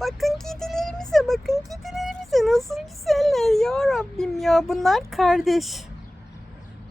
Bakın kedilerimize, bakın kedilerimize nasıl güzeller ya Rabbim ya. Bunlar kardeş.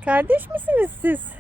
Kardeş misiniz siz?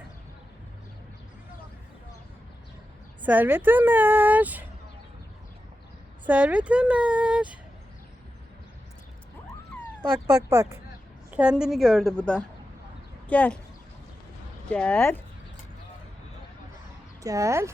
Servet Ömer. Servet Ömer. Bak bak bak. Kendini gördü bu da. Gel. Gel. Gel.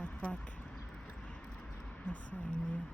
Bak bak. Nasıl oynuyor?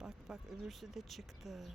Bak bak öbürsü de çıktı.